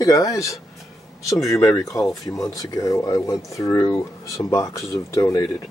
Hey guys, some of you may recall a few months ago I went through some boxes of donated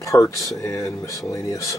parts and miscellaneous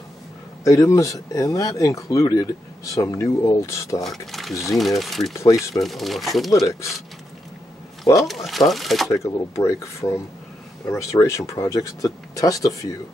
items, and that included some new old stock Zenith replacement electrolytics. Well, I thought I'd take a little break from my restoration projects to test a few.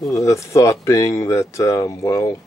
The thought being that, um, well,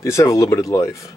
these have a limited life,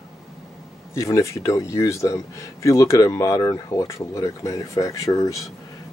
even if you don't use them. If you look at a modern electrolytic manufacturer's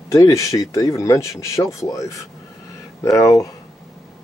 data sheet, they even mention shelf life. Now,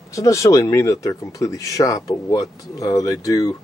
doesn't necessarily mean that they're completely shot, but what uh, they do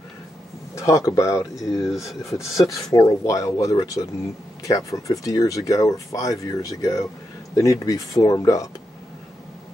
talk about is if it sits for a while, whether it's a cap from 50 years ago or five years ago, they need to be formed up.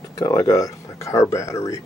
It's kind of like a, a car battery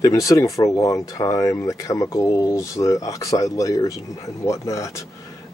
they've been sitting for a long time. The chemicals, the oxide layers, and, and whatnot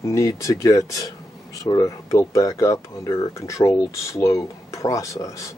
need to get sort of built back up under a controlled, slow process.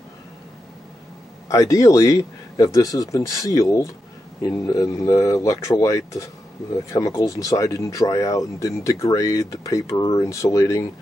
Ideally, if this has been sealed and, and the electrolyte, the, chemicals inside didn't dry out and didn't degrade, the paper insulating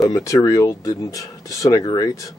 uh, material didn't disintegrate,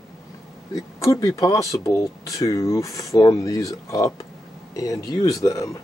it could be possible to form these up and use them.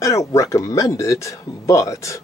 I don't recommend it, but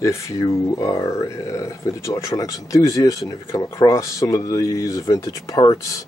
if you are a vintage electronics enthusiast and if you come across some of these vintage parts,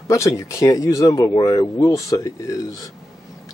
I'm not saying you can't use them, but what I will say is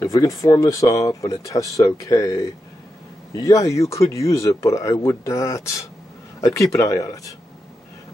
if we can form this up and it tests okay, yeah, you could use it, but I would not, I'd keep an eye on it.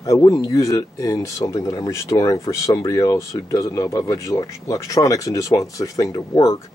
I wouldn't use it in something that I'm restoring for somebody else who doesn't know about vintage electronics and just wants their thing to work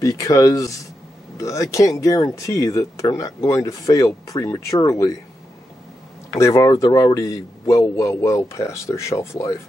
because I can't guarantee that they're not going to fail prematurely. They've already, they're already well, well, well past their shelf life.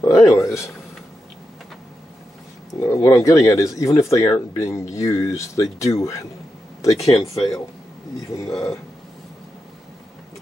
Well, anyways, what I'm getting at is even if they aren't being used, they do, they can fail. Even uh,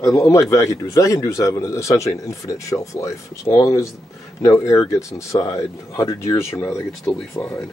unlike vacuum tubes, vacuum tubes have an, essentially an infinite shelf life. As long as no air gets inside, 100 years from now, they could still be fine.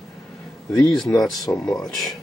These, not so much.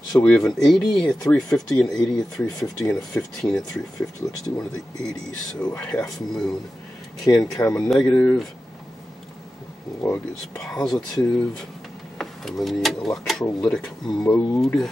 So we have an 80 at 350, an 80 at 350, and a 15 at 350. Let's do one of the 80s. So half moon. Can comma, negative. Lug is positive. I'm in the electrolytic mode.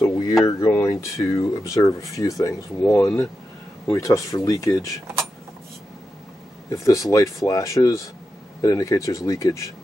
So we are going to observe a few things. One, when we test for leakage, if this light flashes, it indicates there's leakage.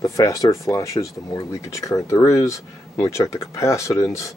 The faster it flashes, the more leakage current there is. When we check the capacitance,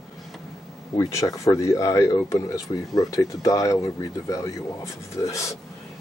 we check for the eye open as we rotate the dial and read the value off of this.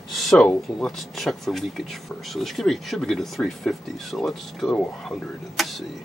So let's check for leakage first. So this should be, should be good to 350. So let's go 100 and see.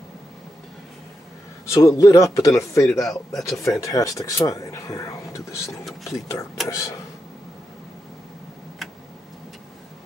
So it lit up, but then it faded out. That's a fantastic sign. Here, I'll do this in complete darkness.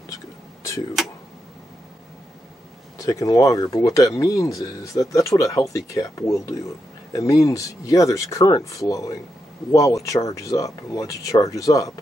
Let's go two. Taking longer, but what that means is that that's what a healthy cap will do. It means, yeah, there's current flowing while it charges up. And once it charges up,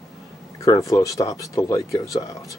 current flow stops, the light goes out.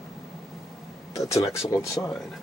That's an excellent sign.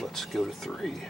Let's go to three.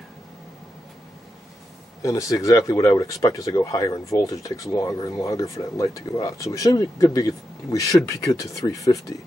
And this is exactly what I would expect as I go higher in voltage. It takes longer and longer for that light to go out. So we should be good. Be, we should be good to 350.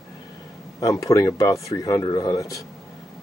I'm putting about 300 on it.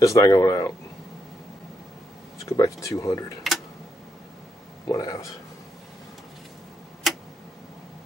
It's not going out. Let's go back to 200. One out.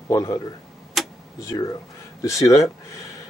100. Zero. You see that?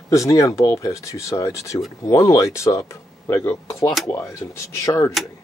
This neon bulb has two sides to it. One lights up when I go clockwise and it's charging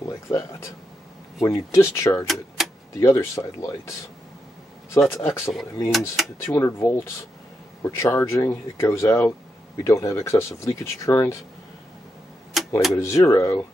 like that when you discharge it, the other side lights. So that's excellent. It means 200 volts, we're charging, it goes out, we don't have excessive leakage current. When I go to zero,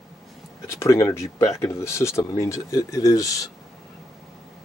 it's putting energy back into the system. It means it, it is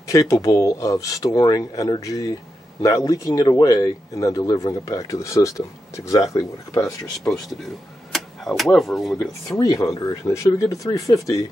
capable of storing energy, not leaking it away, and then delivering it back to the system. It's exactly what a capacitor is supposed to do. However, when we go to 300, and it should we get to 350,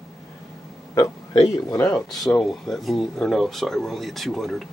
Oh, hey, it went out. So that means, or no, sorry, we're only at 200.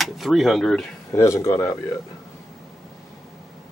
At 300, it hasn't gone out yet.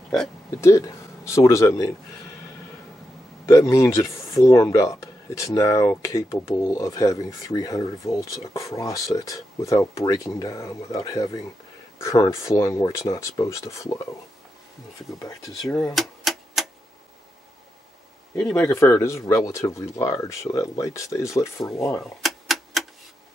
Okay, it did. So what does that mean? That means it formed up. it's now capable of having 300 volts across it without breaking down, without having current flowing where it's not supposed to flow. If we go back to zero, 80 microfarad is relatively large, so that light stays lit for a while.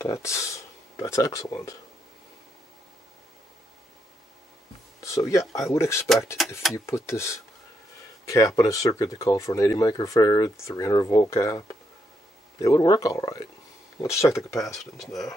That's that's excellent. So yeah, I would expect if you put this cap in a circuit that called for an 80 microfarad, 300 volt cap, it would work all right. Let's check the capacitance now.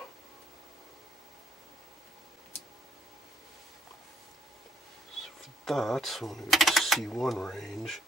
So for that, I'm going to C1 range.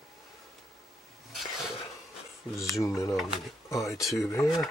Zoom in on the eye tube here.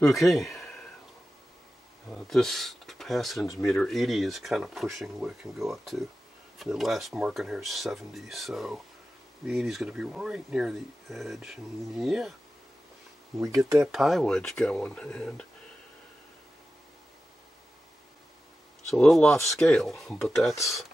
Okay, uh, this capacitance meter 80 is kind of pushing what it can go up to. The last mark on here is 70, so the 80 is going to be right near the edge. And yeah, we get that pie wedge going, and it's a little off scale, but that's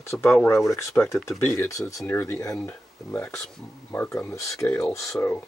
that's about where I would expect it to be. It's it's near the end, the max mark on the scale. So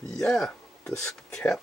yeah, this cap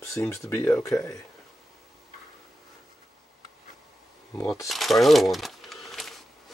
seems to be okay. Let's try another one.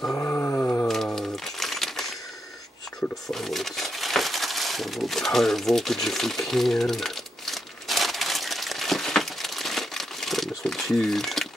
Uh, let's try to find one that's a little bit higher voltage if we can. this one's huge.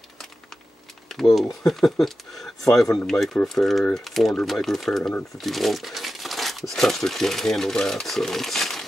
Whoa. 500 microfarad, 400 microfarad, 150 volt. This tester can't handle that, so it's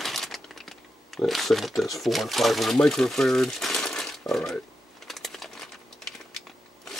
Let's set this 4 and 500 microfarad. Alright.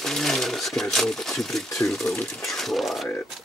Yeah, this guy's a little bit too big too, but we can try it.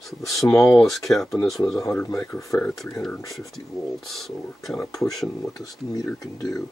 So the smallest cap in this one is 100 microfarad, 350 volts. So we're kind of pushing what this meter can do,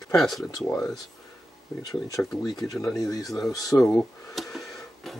capacitance wise. We can certainly check the leakage on any of these though. So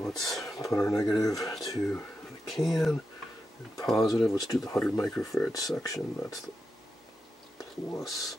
let's put our negative to the can and positive. Let's do the 100 microfarad section. That's the plus.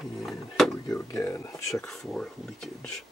And here we go again. Check for leakage.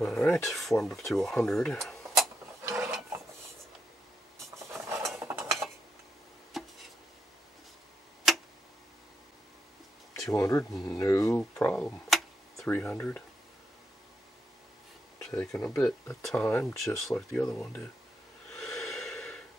Alright, formed up to 100. Two hundred, no problem. Three hundred, taking a bit of time, just like the other one did.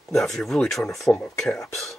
Now, if you're really trying to form up caps,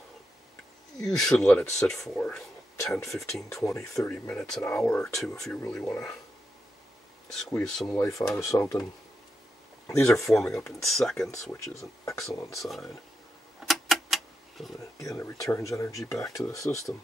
you should let it sit for 10, 15, 20, 30 minutes, an hour or two if you really want to squeeze some life out of something. These are forming up in seconds, which is an excellent sign. Again, it returns energy back to the system.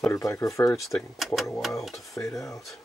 100 microfarads taking quite a while to fade out.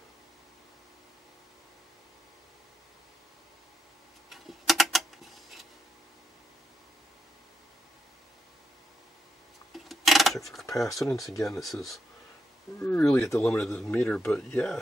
check for capacitance. Again, this is really at the limit of the meter, but yeah,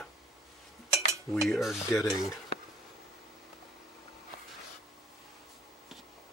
we are getting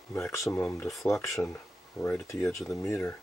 maximum deflection right at the edge of the meter.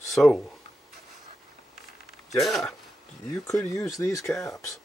So, yeah, you could use these caps.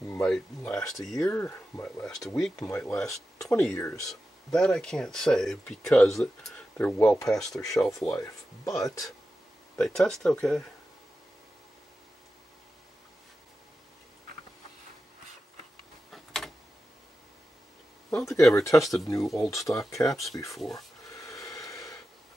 Might last a year, might last a week, might last 20 years. That I can't say because they're well past their shelf life, but they test okay. I don't think I ever tested new old stock caps before.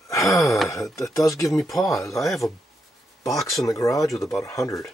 that does give me pause. I have a box in the garage with about a hundred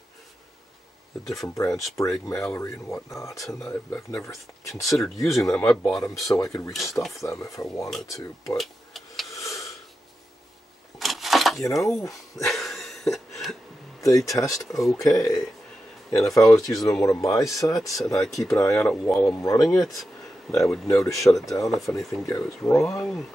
the different brands, Sprague, Mallory, and whatnot. And I've, I've never considered using them. I bought them so I could restuff them if I wanted to, but you know, they test okay. And if I was using them on one of my sets and I keep an eye on it while I'm running it, I would know to shut it down if anything goes wrong.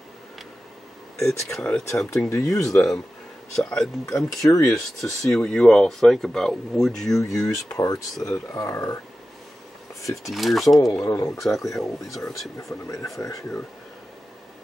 It's kind of tempting to use them. So I'm curious to see what you all think about would you use parts that are 50 years old? I don't know exactly how old these are. Let's see if I the manufacturer.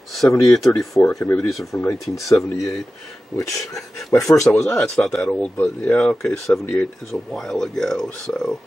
7834. Okay, maybe these are from 1978, which my first thought was, ah, it's not that old, but yeah, okay, 78 is a while ago, so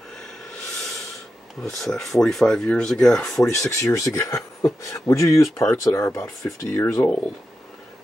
what's that, 45 years ago, 46 years ago? Would you use parts that are about 50 years old?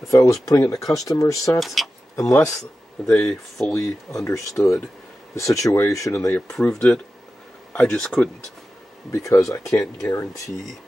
If I was putting it in a customer set, unless they fully understood the situation and they approved it, I just couldn't because I can't guarantee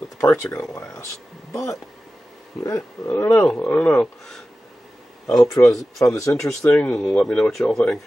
that the parts are going to last. But, eh, I don't know. I don't know. I hope you guys found this interesting and let me know what y'all think.